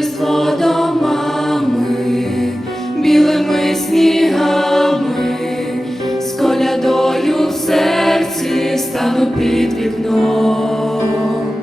різдво до білими снігами, з колядою в серці стану під вікном.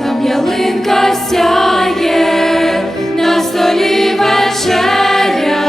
Там ялинка сяє, на столі вечеря,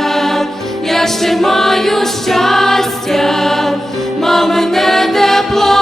я ще маю щастя, мамине тепло.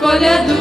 Колядуймо,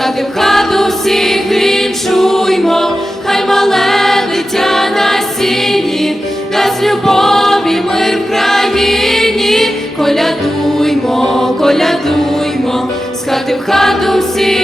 колядуймо, в хату всіх вінчуймо, хай мале дитя на сіні, дасть любові мир в країні, колядуймо, колядуймо, з хати в хату всіх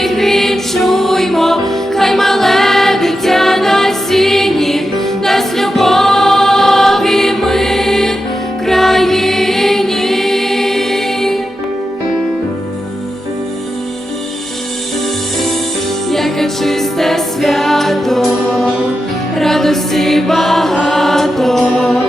радості багато,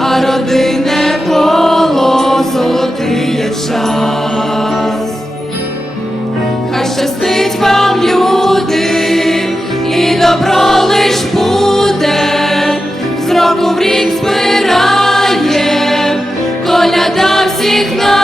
а родине коло золотий є час. Хай щастить вам, люди, і добро лиш буде, з року в рік збирає, коляда всіх нас,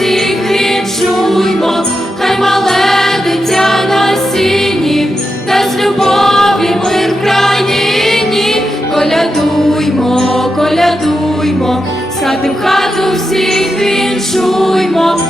всіх відчуймо, хай мале дитя на сіні, дасть любові мир в країні, колядуймо, колядуймо, з хати в хату всіх вінчуймо,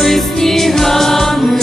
білими снігами,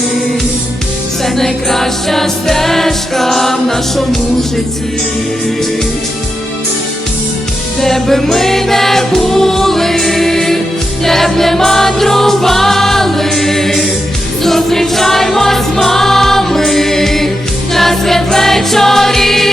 це найкраща стежка в нашому житті, де би ми не були, де б не мандрували, зустрічаймось, мами, на святвечорі.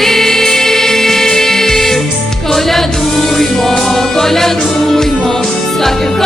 Колядуймо, колядуймо, з хати в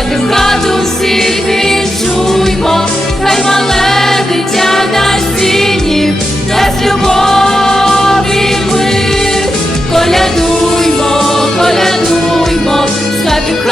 хати в хату всіх віншуймо, хай мале дитя на сіні, дасть любові мир, колядуймо, колядуймо, з хати в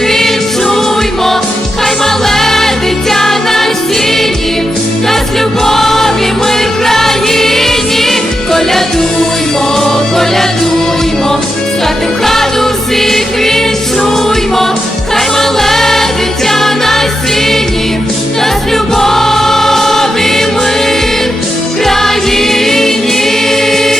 вінчуймо, хай мале дитя на сіні, дасть любові ми в країні, колядуймо, колядуймо, з хати хату